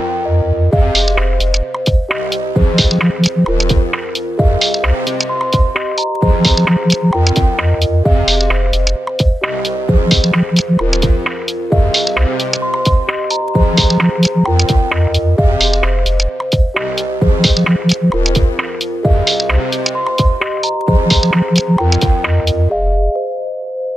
Música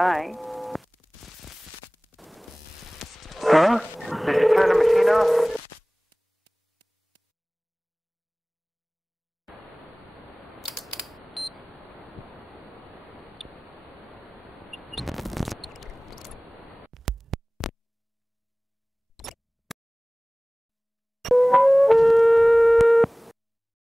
Bye.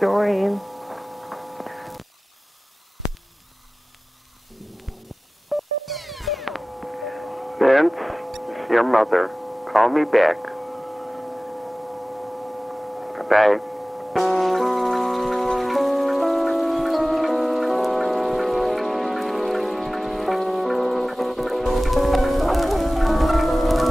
Doreen. Vince, it's your mother. Call me back.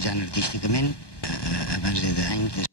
realitzant artísticament a, a base d'anys de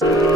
list.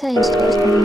Changed.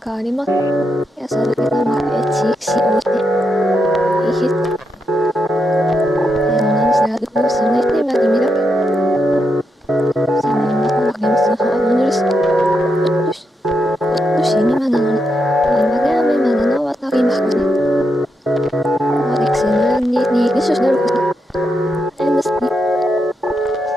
かあります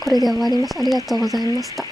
これで終わります。ありがとうございました。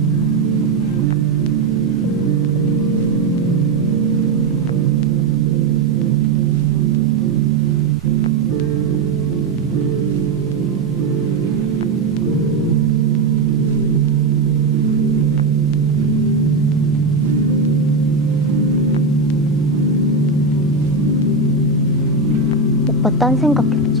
딴 생각했지?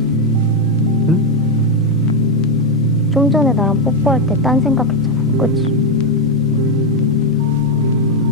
좀 전에 나랑 뽀뽀할 때 딴 생각했잖아. 그치?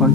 아니.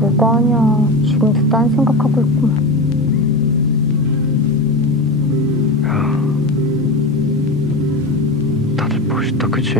뭐가 아니야. 지금도 딴 생각하고 있구만. 다들 멋있다, 그치?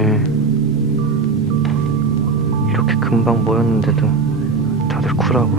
이렇게 금방 모였는데도 다들 쿨하고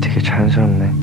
되게 자연스럽네.